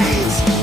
minds.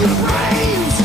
your brains.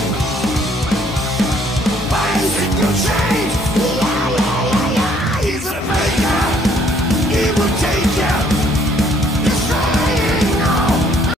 Basic your chest